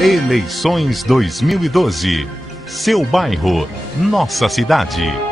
Eleições 2012. Seu bairro, nossa cidade.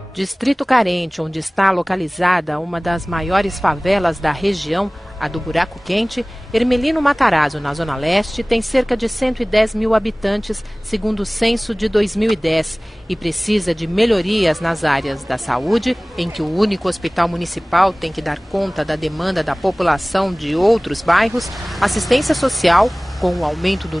Distrito carente, onde está localizada uma das maiores favelas da região, a do Buraco Quente, Ermelino Matarazzo, na Zona Leste, tem cerca de 110 mil habitantes, segundo o censo de 2010, e precisa de melhorias nas áreas da saúde, em que o único hospital municipal tem que dar conta da demanda da população de outros bairros, assistência social, com o aumento do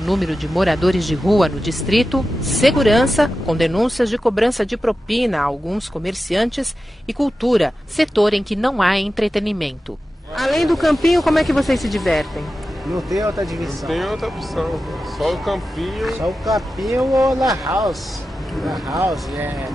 número de moradores de rua no distrito, segurança, com denúncias de cobrança de propina a alguns comerciantes, e cultura, setor em que não há entretenimento. Além do campinho, como é que vocês se divertem? Não tem outra divisão. Não tem outra opção. Só o campinho. Só o campinho ou La House. La House é.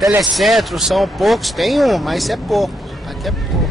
Telecentro são poucos, tem um, mas é pouco. Aqui é pouco.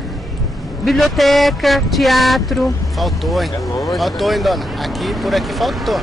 Biblioteca, teatro. Faltou, hein? É longe, faltou, né? hein, dona? Aqui, por aqui faltou.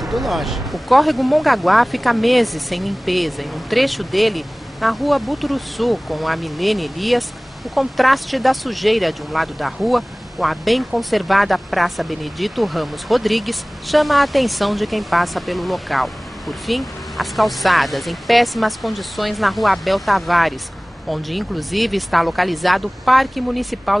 Tudo longe. O córrego Mongaguá fica meses sem limpeza. Em um trecho dele, na rua Buturuçu, com a Milene Elias, o contraste da sujeira de um lado da rua com a bem conservada Praça Benedito Ramos Rodrigues chama a atenção de quem passa pelo local. Por fim, as calçadas em péssimas condições na rua Abel Tavares, onde inclusive está localizado o Parque Municipal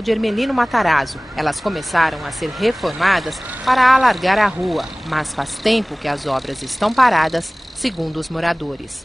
de Ermelino Matarazzo. Elas começaram a ser reformadas para alargar a rua, mas faz tempo que as obras estão paradas, segundo os moradores.